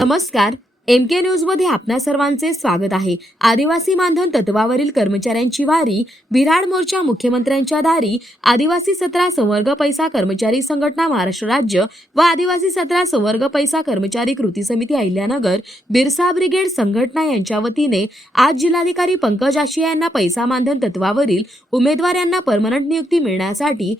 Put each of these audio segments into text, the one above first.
नमस्कार. एम के न्यूजमध्ये आपणा सर्वांचे स्वागत आहे. आदिवासी मानधन तत्वावरील कर्मचाऱ्यांची वारी बिराड मोर्चा मुख्यमंत्र्यांच्या दारी आदिवासी सतरा संवर्ग पैसा कर्मचारी संघटना महाराष्ट्र राज्य व आदिवासी सतरा संवर्ग पैसा कर्मचारी कृती समिती अहिल्यानगर बिरसा ब्रिगेड संघटना यांच्या वतीने आज जिल्हाधिकारी पंकज आशिया यांना पैसा मानधन तत्वावरील उमेदवार यांना परमनंट नियुक्ती मिळण्यासाठी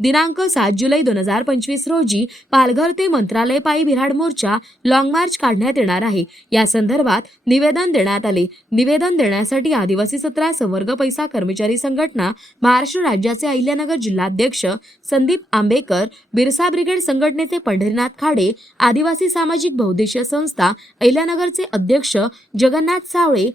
दिनांक सात जुलै दोन हजार पंचवीस रोजी पालघर ते मंत्रालय पायी बिराड मोर्चा लॉंग मार्च काढण्यात येणार आहे. या संदर्भात निवेदन देण्यात आले. निवेदन देण्यासाठी आदिवासी सतरा संवर्ग पैसा कर्मचारी संघटना महाराष्ट्र राज्याचे अहिल्यानगर जिल्हाध्यक्ष संदीप आंबेकर बिरसा ब्रिगेड संघटनेचे पंढरीनाथ खाडे आदिवासी सामाजिक बहुद्देशीय संस्था अहिल्यानगरचे अध्यक्ष जगन्नाथ सावळे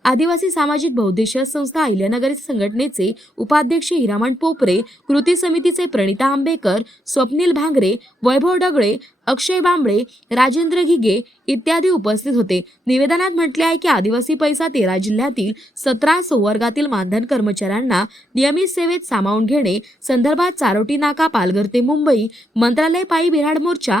आदिवासी सामाजिक बहुद्देशीय संस्था अहिल्यानगर संघटनेचे उपाध्यक्ष हिरामण पोपरे कृती समितीचे प्रणिता आंबेकर स्वप्नील भांगरे वैभव डगळे अक्षय बांबळे राजेंद्र घिगे इत्यादी उपस्थित होते. निवेदनात म्हटले आहे की आदिवासी पैसा तेरा जिल्ह्यातील सतरा संवर्गातील मानधन कर्मचाऱ्यांना नियमित सेवेत सामावून घेणे. संदर्भात चारोटी नाका पालघर ते मुंबई मंत्रालय पायी विराड मोर्चा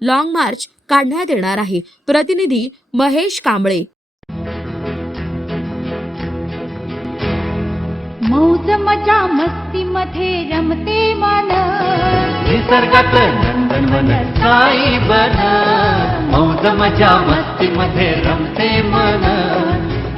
लॉंग मार्च काढण्यात येणार आहे. प्रतिनिधी महेश कांबळे. मौज मजा मस्ती मध्ये रमते मन निसर्गात नंदनवन साई बन मौज मजा मस्ती मध्ये रमते मन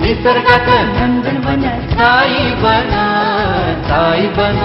निसर्गात नंदनवन साई बन साई बन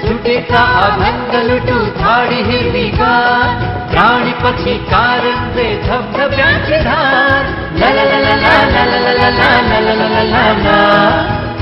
सुटेचा आनंद लुटू झाडी हिरवी गार प्राणी पक्षी कारंजे धबधब्याची धार ला ला ला ला ला ला ला ला ला ला ला ला ला ला ला